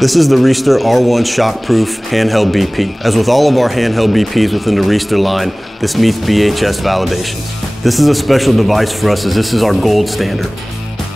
This is the Riester R1 Shockproof Handheld BP. As with all of our handheld BPs within the Riester line, this meets BHS validations. This is a special device for us as this is our gold standard.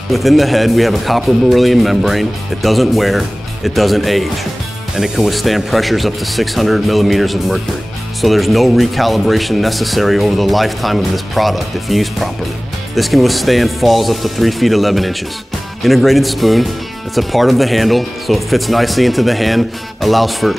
Within the head, we have a copper beryllium membrane. It doesn't wear, it doesn't age, and it can withstand pressures up to 600 millimeters of mercury. So there's no recalibration necessary over the lifetime of this product if used properly. This can withstand falls up to 3 feet 11 inches. Integrated spoon, it's a part of the handle, so it fits nicely into the hand, allows for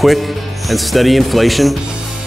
quick and steady inflation,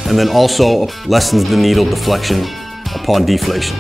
and then also lessens the needle deflection upon deflation.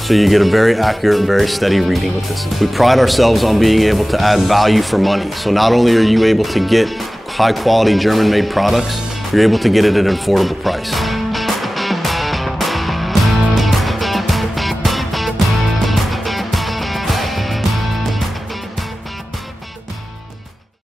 So you get a very accurate, very steady reading with this. We pride ourselves on being able to add value for money. So not only are you able to get high quality German made products, you're able to get it at an affordable price.